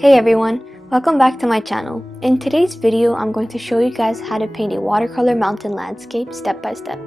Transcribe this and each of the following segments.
Hey everyone, welcome back to my channel. In today's video, I'm going to show you guys how to paint a watercolor mountain landscape step by step.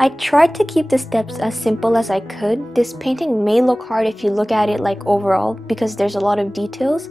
I tried to keep the steps as simple as I could. This painting may look hard if you look at it like overall because there's a lot of details,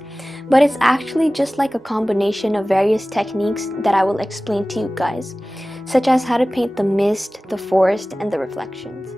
but it's actually just like a combination of various techniques that I will explain to you guys, such as how to paint the mist, the forest, and the reflections.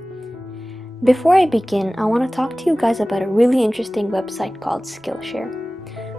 Before I begin, I want to talk to you guys about a really interesting website called Skillshare.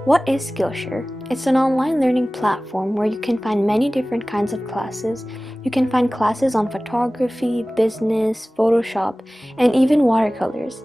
What is Skillshare? It's an online learning platform where you can find many different kinds of classes. You can find classes on photography, business, Photoshop, and even watercolors.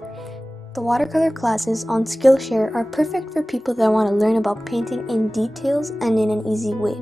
The watercolor classes on Skillshare are perfect for people that want to learn about painting in details and in an easy way.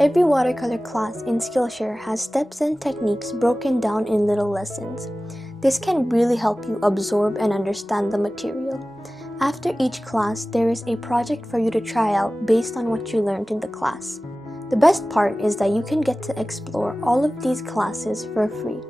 Every watercolor class in Skillshare has steps and techniques broken down in little lessons. This can really help you absorb and understand the material. After each class, there is a project for you to try out based on what you learned in the class. The best part is that you can get to explore all of these classes for free.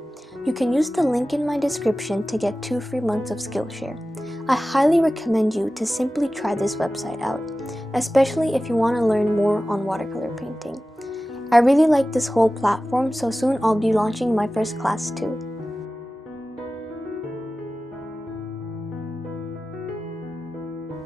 You can use the link in my description to get two free months of Skillshare. I highly recommend you to simply try this website out, especially if you want to learn more on watercolor painting. I really like this whole platform, so soon I'll be launching my first class too.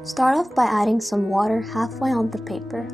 Start off by adding some water halfway on the paper.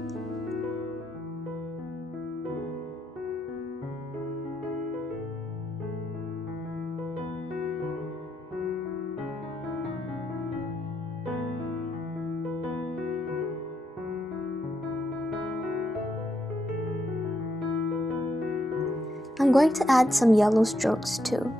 I'm going to add some yellow strokes too.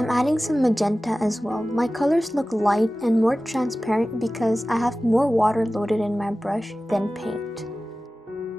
I'm adding some magenta as well. My colors look light and more transparent because I have more water loaded in my brush than paint.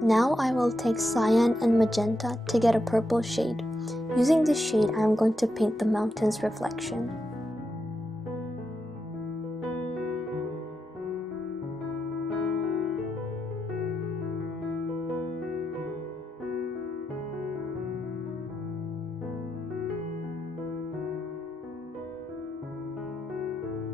Now I will take cyan and magenta to get a purple shade. Using this shade, I am going to paint the mountain's reflection.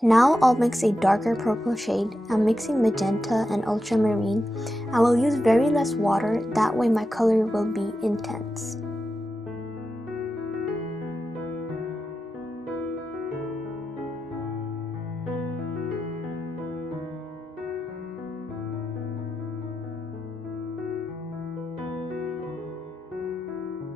Now I'll mix a darker purple shade. I'm mixing magenta and ultramarine. I will use very less water, that way my color will be intense.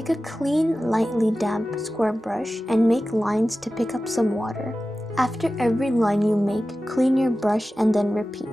Take a clean, lightly damp square brush and make lines to pick up some water. After every line you make, clean your brush and then repeat.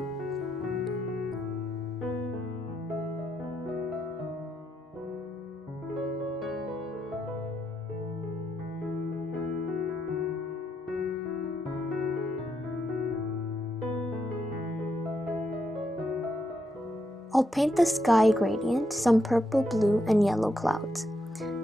I'll paint the sky gradient, some purple, blue, and yellow clouds.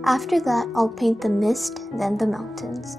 After that, I'll paint the mist, then the mountains.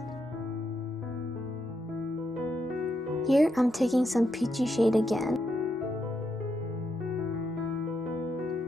Here, I'm taking some peachy shade again.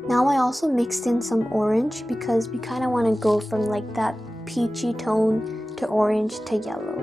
Now I also mixed in some orange because we kind of want to go from like that peachy tone to orange to yellow.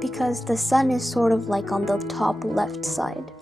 Because the sun is sort of like on the top left side.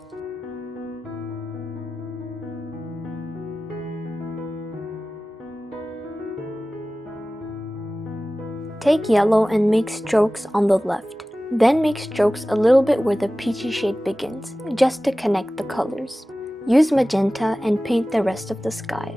Take yellow and make strokes on the left. Then make strokes a little bit where the peachy shade begins, just to connect the colors. Use magenta and paint the rest of the sky.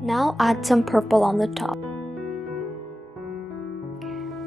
Now add some purple on the top.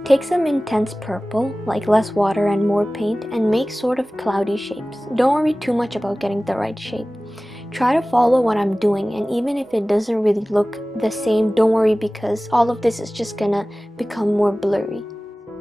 Take some intense purple, like less water and more paint, and make sort of cloudy shapes. Don't worry too much about getting the right shape. Try to follow what I'm doing and even if it doesn't really look the same, don't worry because all of this is just gonna become more blurry.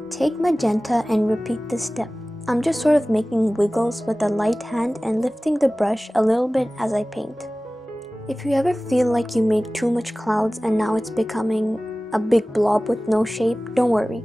Take magenta and repeat this step. I'm just sort of making wiggles with a light hand and lifting the brush a little bit as I paint. If you ever feel like you made too much clouds and now it's becoming a big blob with no shape, don't worry.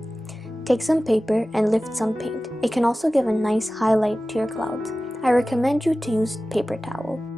Take some paper and lift some paint. It can also give a nice highlight to your clouds. I recommend you to use paper towel.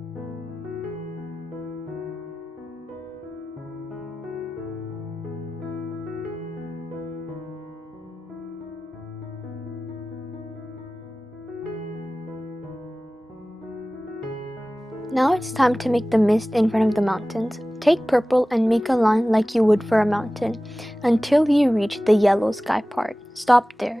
Now it's time to make the mist in front of the mountains. Take purple and make a line like you would for a mountain until you reach the yellow sky part. Stop there.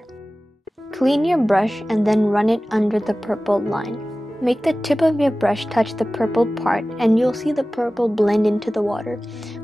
Clean your brush and then run it under the purple line. Make the tip of your brush touch the purple part and you'll see the purple blend into the water,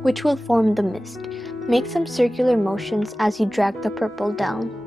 which will form the mist. Make some circular motions as you drag the purple down.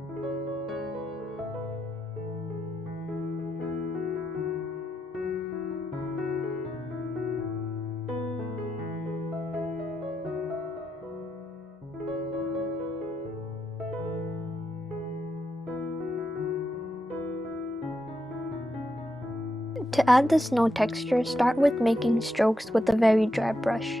To add the snow texture, start with making strokes with a very dry brush.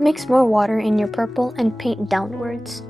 Mix more water in your purple and paint downwards.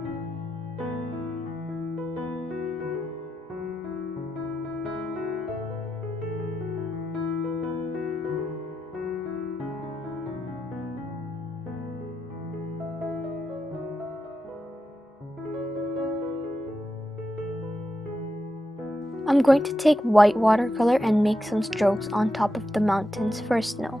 I'm going to take white watercolor and make some strokes on top of the mountains for snow.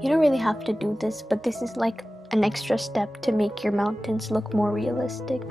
You don't really have to do this, but this is like an extra step to make your mountains look more realistic.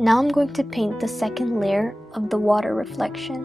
Now I'm going to paint the second layer of the water reflection.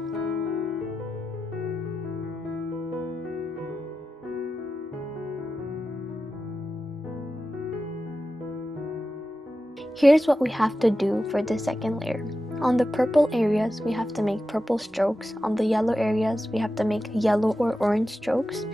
Here's what we have to do for the second layer. On the purple areas, we have to make purple strokes. On the yellow areas, we have to make yellow or orange strokes.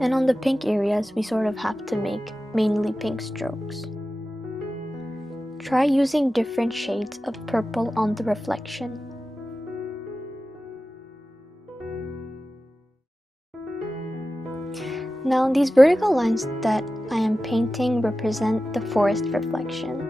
And on the pink areas, we sort of have to make mainly pink strokes. Try using different shades of purple on the reflection. Now these vertical lines that I am painting represent the forest reflection.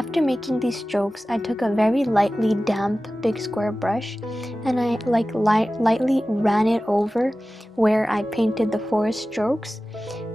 After making these strokes, I took a very lightly damp big square brush and I like light, lightly ran it over where I painted the forest strokes.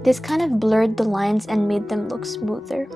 This kind of blurred the lines and made them look smoother.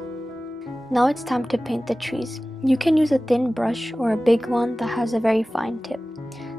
Now it's time to paint the trees. You can use a thin brush or a big one that has a very fine tip.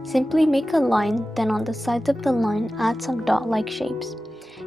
Simply make a line, then on the sides of the line add some dot-like shapes.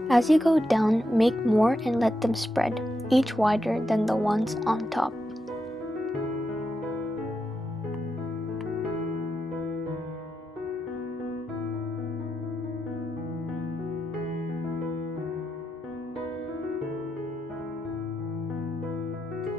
As you go down, make more and let them spread, each wider than the ones on top.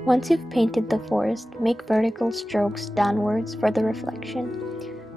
Once you've painted the forest, make vertical strokes downwards for the reflection.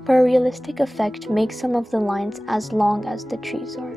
For a realistic effect, make some of the lines as long as the trees are.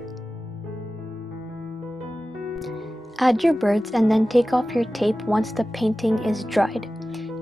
Add your birds and then take off your tape once the painting is dried.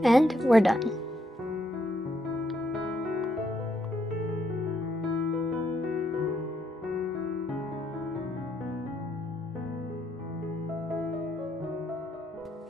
And we're done.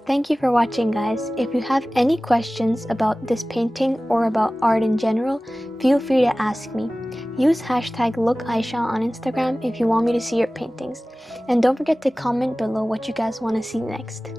Thank you for watching guys. If you have any questions about this painting or about art in general, feel free to ask me. Use hashtag lookaishah on Instagram if you want me to see your paintings. And don't forget to comment below what you guys want to see next.